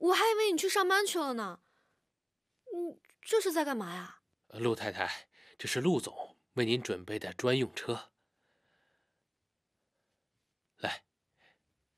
我还以为你去上班去了呢。你，这是在干嘛呀？陆太太，这是陆总为您准备的专用车。来，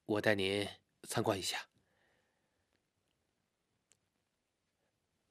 我带您参观一下。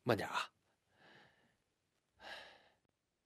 慢点啊。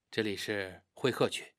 这里是会客区，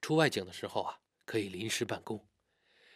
出外景的时候啊，可以临时办公。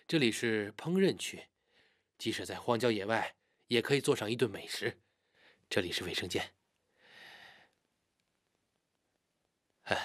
这里是烹饪区，即使在荒郊野外，也可以做上一顿美食。这里是卫生间。哎，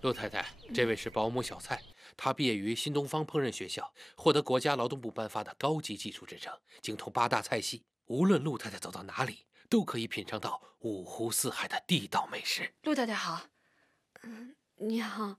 陆太太，这位是保姆小蔡，她毕业于新东方烹饪学校，获得国家劳动部颁发的高级技术职称，精通八大菜系。无论陆太太走到哪里，都可以品尝到五湖四海的地道美食。陆太太好，嗯，你好。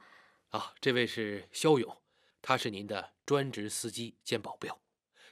啊，这位是肖勇，他是您的专职司机兼保镖，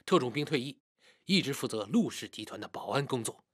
特种兵退役。一直负责陆氏集团的保安工作，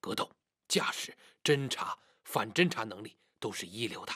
格斗、驾驶、侦查、反侦查能力都是一流的。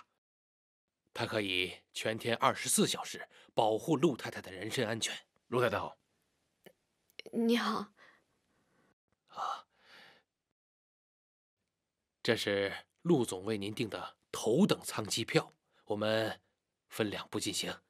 他可以全天二十四小时保护陆太太的人身安全。陆太太好，你好。啊，这是陆总为您订的头等舱机票，我们分两步进行，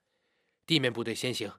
地面部队先行，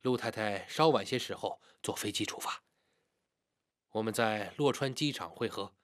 陆太太稍晚些时候坐飞机出发。我们在洛川机场汇合，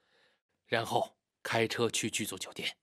然后开车去剧组酒店。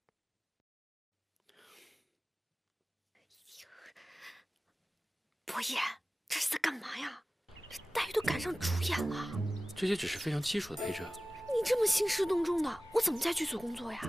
博言，这是在干嘛呀？这黛玉都赶上主演了。这些只是非常基础的配置。你这么兴师动众的，我怎么在剧组工作呀？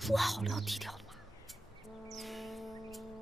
说好了要低调的嘛。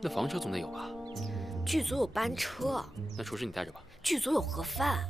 那房车总得有吧？剧组有班车。那厨师你带着吧。剧组有盒饭。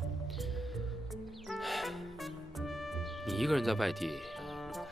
你一个人在外地，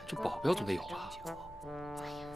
这保镖总得有吧？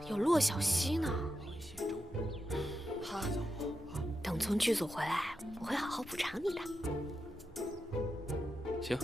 有骆小西呢。好，等从剧组回来，我会好好补偿你的。行，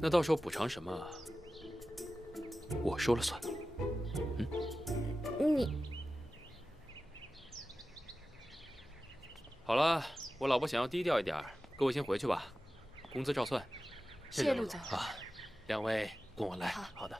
那到时候补偿什么，我说了算。好了，我老婆想要低调一点，各位先回去吧，工资照算。谢谢陆总。啊。两位跟我来。好的。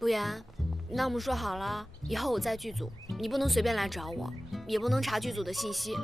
陆岩，那我们说好了，以后我在剧组，你不能随便来找我，也不能查剧组的信息，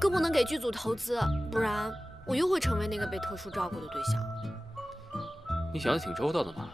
更不能给剧组投资，不然我又会成为那个被特殊照顾的对象。你想的挺周到的嘛，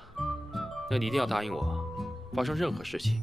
那你一定要答应我，发生任何事情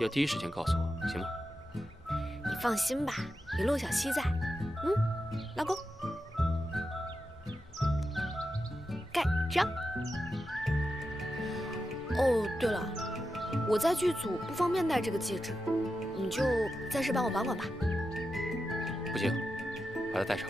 要第一时间告诉我，行吗？你放心吧，有陆小西在。嗯，老公。盖章。哦，对了，我在剧组不方便戴这个戒指，你就暂时帮我保管吧。不行，把它戴上。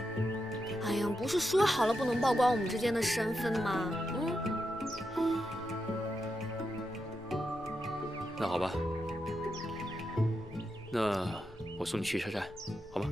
哎呀，不是说好了不能曝光我们之间的身份吗？嗯。那好吧，那我送你去车站，好吗？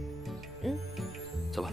嗯。走吧。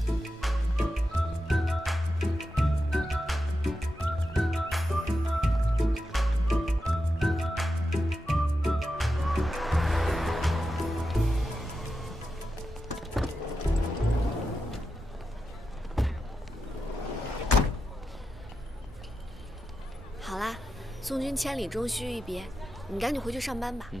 好啦送君千里，终须一别。你赶紧回去上班吧。嗯，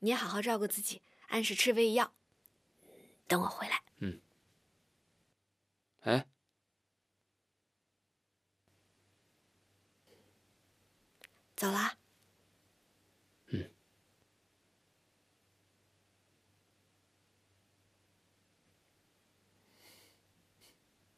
你也好好照顾自己，按时吃胃药。等我回来。嗯。哎，走啦。嗯。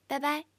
拜拜。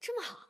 这么好！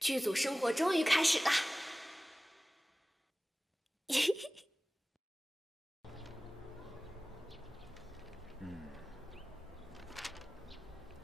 剧组生活终于开始了！嗯，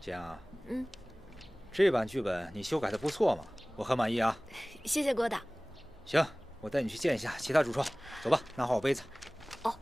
姐啊，嗯，这版剧本你修改的不错嘛。我很满意啊。谢谢郭导。行，我带你去见一下其他主创。走吧，拿好我杯子。哦。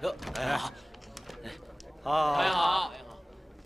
哟，哎，好，好，大家好。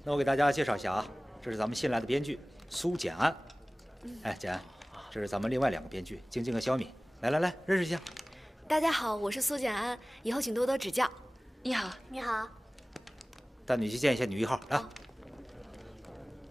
那我给大家介绍一下啊，这是咱们新来的编剧苏简安。哎，简安，这是咱们另外两个编剧晶晶和小敏。来来来，认识一下。大家好，我是苏简安，以后请多多指教。你好，你好。带你去见一下女一号，来。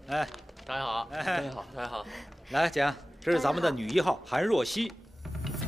哎，大家好，哎，大家好，大家好。来，简安，这是咱们的女一号韩若曦。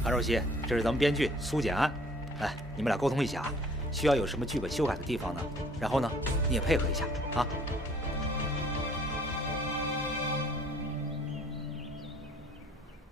韩若曦，这是咱们编剧苏简安。来，你们俩沟通一下啊，需要有什么剧本修改的地方呢？然后呢，你也配合一下啊。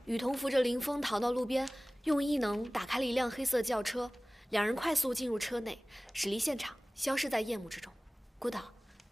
雨桐扶着林峰逃到路边，用异能打开了一辆黑色轿车，两人快速进入车内，驶离现场，消失在夜幕之中。郭导，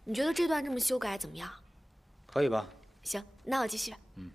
你觉得这段这么修改怎么样？可以吧？行，那我继续。嗯。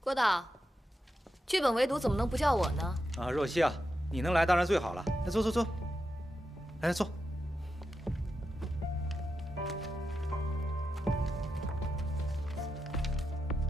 郭导，剧本围读怎么能不叫我呢？啊，若曦啊，你能来当然最好了。来坐坐坐，来坐。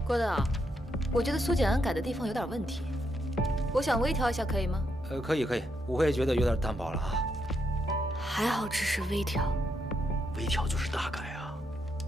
郭导。我觉得苏简安改的地方有点问题，我想微调一下，可以吗？呃，可以可以，我也觉得有点单薄了啊。还好只是微调，微调就是大改啊。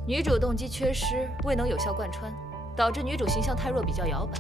女主动机缺失，未能有效贯穿，导致女主形象太弱，比较摇摆。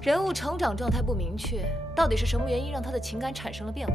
人物成长状态不明确，到底是什么原因让她的情感产生了变化？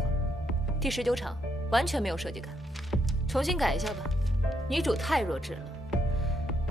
第十九场完全没有设计感，重新改一下吧。女主太弱智了，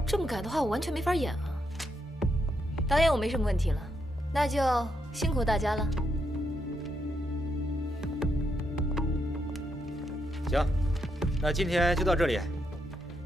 这么改的话，我完全没法演啊。导演，我没什么问题了，那就辛苦大家了。行，那今天就到这里，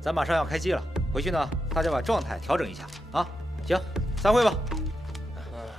咱马上要开机了。回去呢，大家把状态调整一下啊。行，散会吧。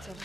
走吧。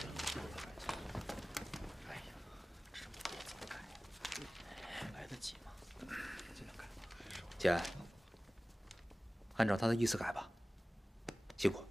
哎呀，这么多怎么改？来得及吗？尽量改吧。姐，按照他的意思改吧。辛苦。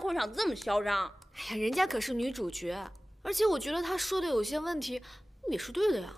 会场这么嚣张？哎呀，人家可是女主角，而且我觉得她说的有些问题也是对的呀。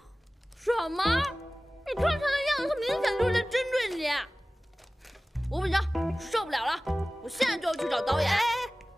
什么？你穿成那样子，明显就是在针对你。吴本章，受不了了，我现在就要去找导演。哎哎，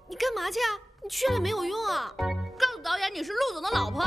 你干嘛去啊？你去了没有用啊！告诉导演你是陆总的老婆，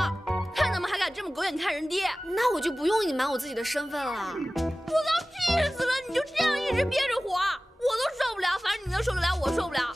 看他们还敢这么狗眼看人低。那我就不用隐瞒我自己的身份了。我都气死了，你就这样一直憋着火。我都受不了，反正你能受得了，我受不了。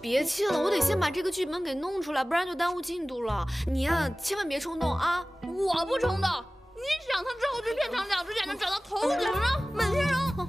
别气了，我得先把这个剧本给弄出来，不然就耽误进度了。你呀，千万别冲动啊！我不冲动。你想他之后这片场两只眼睛长到头顶上每天让，我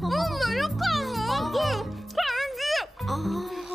每天看我，对，看人机。啊，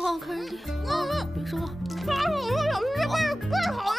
好，看人机。嗯，别说了。他是我说小区这辈子最讨厌。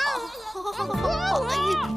好好好好好。哎呀。